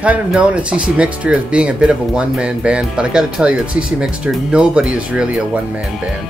kind of known at ccMixter as being a bit of a one-man band, but I got to tell you, at ccMixter, nobody is really a one-man band.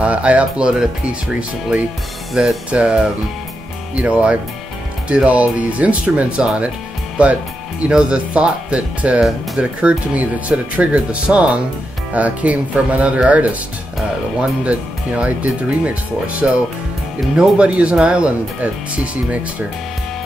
Uh, I uploaded a piece recently that um, you know I did all these instruments on it, but you know the thought that uh, that occurred to me that sort of triggered the song uh, came from another artist, uh, the one that you know I did the remix for. So you know, nobody is an island at ccMixter.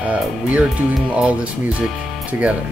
Uh, we are doing all this music together.